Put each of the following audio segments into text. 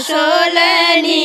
सोलनी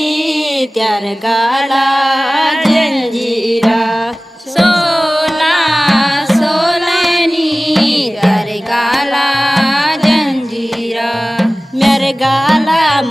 त्यार गाला जंजीरा। सोला सोलनी, त्यार गाला जंजीरा। मेरे गाला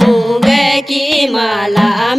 की माला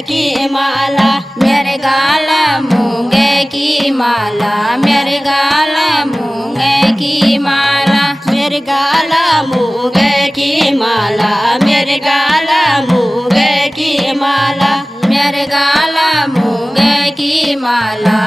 की माला, मेरे गाल की माला, मेरे गाल मेरे गाला मूंग की माला, मेरे गाला मुँह की माला, मेरे गाला मुँह की माला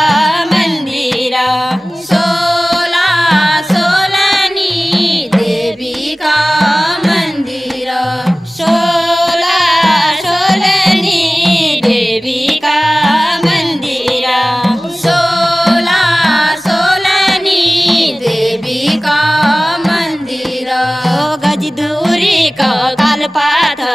का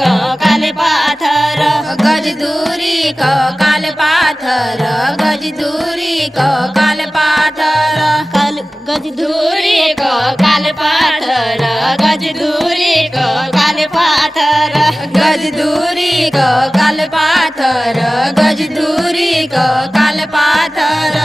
को काल पाथर गज दूरी को काल पाथर गज दूरी को काल पाथर काल गज दूरी को काल पाथर गज दूरी को काल पाथर गज दूरी को काल पाथर गज दूरी को काल पाथर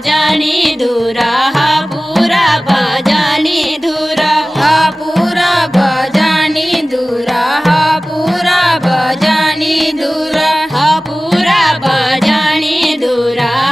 बजानी धुरा हा पूरा बजानी धुरा पूरा बजानी दूरा पूरा बजानी दूरा। पूरा बजानी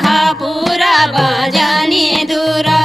हा पूरा बजानी धुरा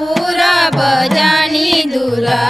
पूरा बजानी दूरा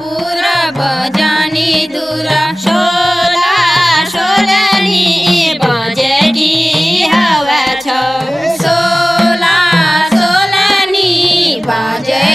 पूरा बजानी दूरा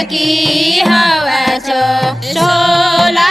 की हवा छ सोला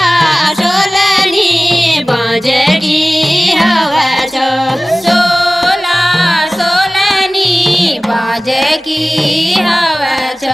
सोलनी बाजे की हवा छ। सोला सोलनी बाजे की हवा छ।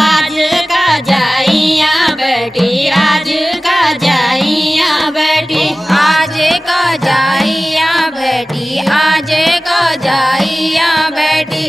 आज का जाइया बेटी, आज का जाइया बेटी। आज का जाइया बेटी, आज का जाइया बेटी।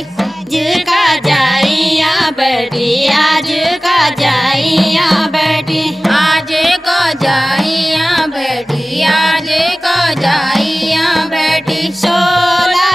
जाइया बेटी, आज का जाइया बेटी। आज को जाइया बेटी, आज को जाइया बेटी। सोला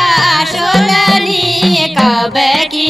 सोलनी कब की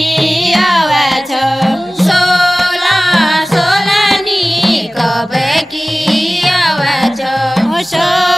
छो सोला सोलनी कब की आवे छो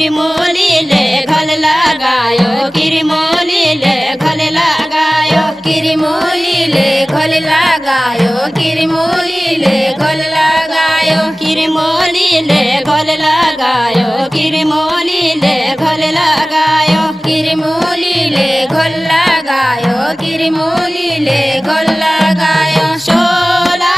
ओ किरमोलीले घल लगायो किरमोलीले घल लगायो किरिमोलीले घोल लगायो किरिमोलीले घोल लगायो किरमोलीले घल लगायो किरमोलीले घल लगायो किरिमोलीले घोल लगायो किरिमोलीले घोल लगायो शोला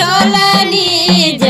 शोलनी जमीना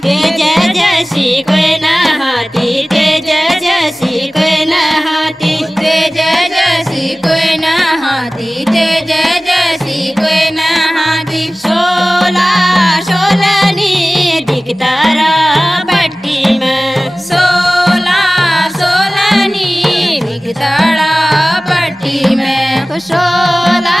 पितड़ा पट्टी में तो शोला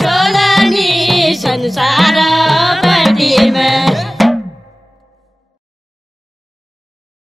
शोलनी संसार